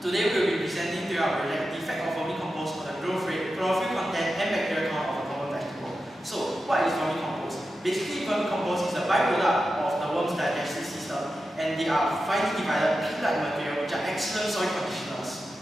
Today we will be presenting to you our project, the effect of vermicompost on the growth rate, chlorophyll content and bacterial count of a common vegetable. So, what is vermicompost? Basically, vermicompost is a byproduct of the worm's digestive system and they are finely divided pea-like material which are excellent soil conditioners.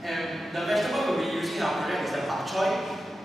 And the vegetable we'll be using in our project is the bok choy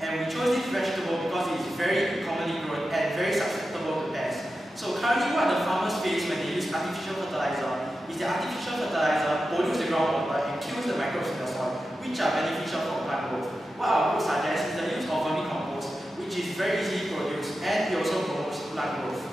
and we chose this vegetable because it is very commonly grown and very susceptible to pests. So currently what the farmers face when they use artificial fertilizer is the artificial fertilizer pollutes the groundwater and kills the microbes in the soil, which are beneficial for plant growth. What our group suggests is the use of vermicompost, which is very easily produced and it also promotes plant growth.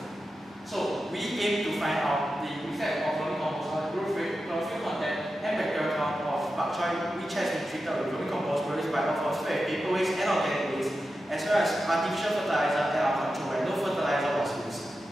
So we aim to find out the effect of vermicompost on the growth rate, chlorophyll content, and bacterial count of bok choy, which has been treated with vermicompost produced by phosphate, paper waste, and organic waste, as well as artificial fertilizer and our control where no fertilizer was used.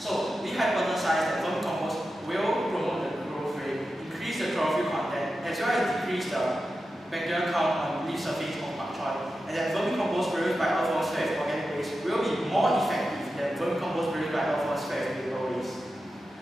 So we hypothesize that vermicompost will promote the growth rate, increase the chlorophyll content as well as decrease the bacterial count on leaf surface of bok choy. And that vermicompost produced by alpha organic waste will be more effective than vermicompost produced by alpha paper waste.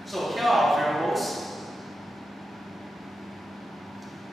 So here are our variables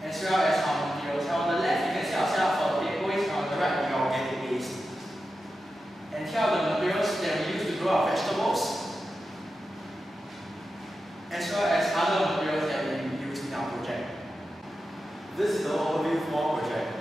as well as our materials. And on the left you can see our setup for the paper waste and on the right the organic waste. And here are the materials that we use to grow our vegetables as well as other materials that we our project. This is the overview for our project.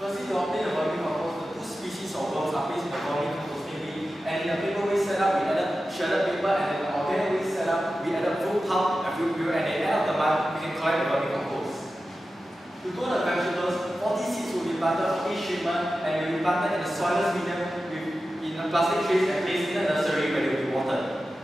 Firstly, to obtain a vermicompost, the two species of worms are placed in the bin, and in the paper waste setup, we added shredded paper, and in the organic waste setup, we added fruit pulp and fruit peel, and at the end of the month, we can collect the vermicompost. To grow the vegetables, 40 seeds will be planted for each shipment, and will be planted in the soilless medium in the plastic trays and placed in the nursery where they will be watered.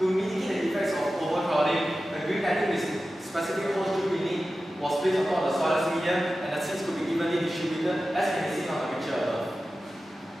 To mitigate the effects of overcrowding, the green netting is specifically holes to beneath was placed on the soilless medium and the seeds could be evenly distributed as can be seen on the picture above.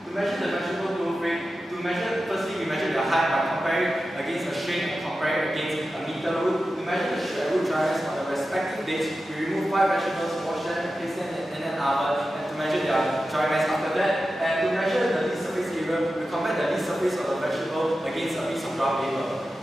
To measure the vegetable growth rate, to measure, firstly we measure the height by comparing against a string and comparing against a meter root. To measure the shoot root dry mass on the respective dates, we remove 5 vegetables, wash them and place them in an oven and to measure their dry mass after that. And to measure the leaf surface area, we compare the leaf surface of the vegetable against a piece of brown paper.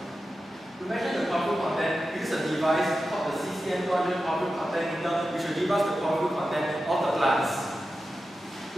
To measure the chlorophyll content, we use a device called the CCM 200 chlorophyll content meter, which will give us the chlorophyll content of the plants.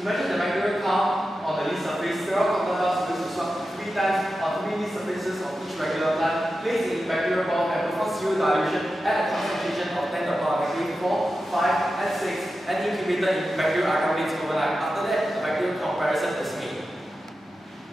Measure the bacterial count on the leaf surface, is used to swab three times on three leaf surfaces of each regular plant, placed in bacterial broth and perform serial dilution at a concentration of 10 to the power 4, 5, and 6, and incubated in agar plates overnight. After that, a bacterial comparison is made.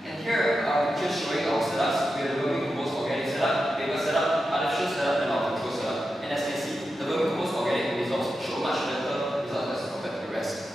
And here are just showing our setups. We are the compost organic setup paper setup, artificial setup, and our control setup. And as you can see, the vermicompost organic results show much better results as compared to the rest.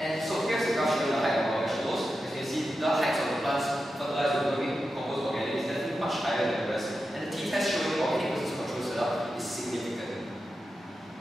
And so here's the graph showing the height of our vegetables. As you can see, the heights of the plants fertilized with vermicompost organic is definitely much higher than the rest. And the t-test showing organic versus control setup is significant.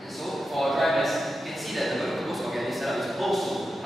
And so for our dry mass, you can see that the vermicompost organic setup is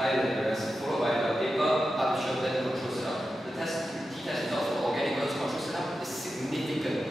also higher than the rest, followed by the paper, artificial, and control setup. The test t-test results for organic versus control setup is significant.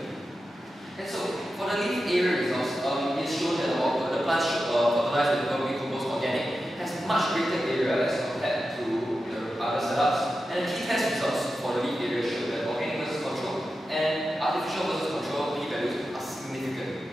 And so, for the leaf area results, um, it's shown that the, the plants uh, fertilized with vermicompost organic has much greater area as compared to the other setups. And the t-test results for the leaf area show that organic versus control and artificial versus control p-values are significant.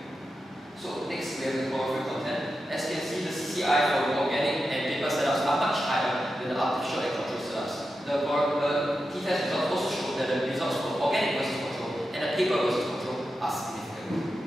So next we have the chlorophyll content. As you can see, the CCI for the organic and paper setups are much higher than the artificial and control setups. The, the t-test results also show that the results for organic versus control and the paper versus control are significant.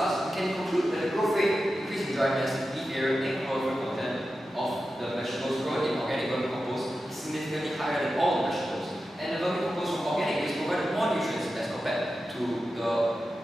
Thus, we can conclude that the growth rate, increase in dry mass, leaf area, and chlorophyll content of the vegetables grown in organic vermicompost is significantly higher than all the vegetables. And the vermicompost from organic waste provided more nutrients as compared to the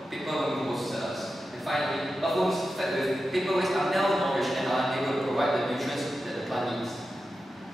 paper vermicompost setups. And finally, earthworms fed with paper waste are malnourished and are unable to provide the nutrients that the plant needs.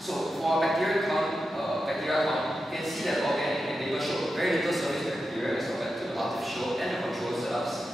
So for bacterial count, uh, bacterial count, you can see that organic and paper show very little surface bacteria as compared to the artificial and the controlled setups.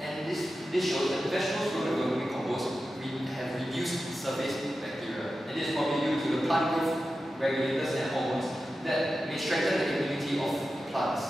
And this, this shows that vegetables grown in vermicompost we have reduced surface bacteria. And this is probably due to the plant growth regulators and hormones that may strengthen the immunity of plants.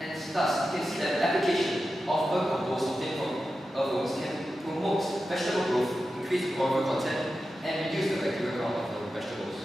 And thus, you can see that the application of vermicompost obtained from earthworms can promote vegetable growth, increase chlorophyll content, and reduce the bacterial count of the vegetables.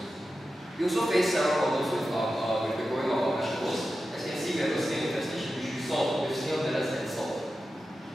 We also face several problems with, our, uh, with the growing of our vegetables. As you can see, we have a snail infestation which we solved with snail pellets and salt.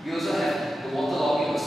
We also have the waterlogging of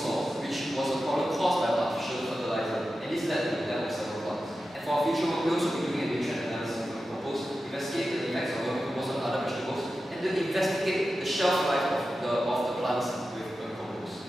future work, we also be doing a nutrient analysis of vermicompost, investigate the effects of vermicompost on other vegetables, and to investigate the shelf life of the, of the plants with compost.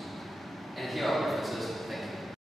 And here are